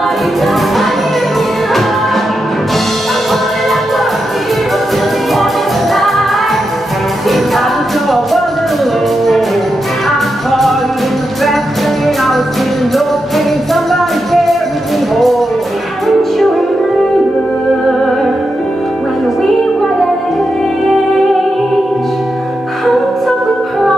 Lord,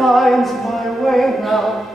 finds my way now.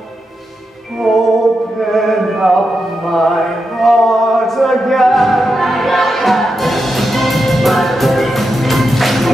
Open up my heart again.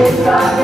It's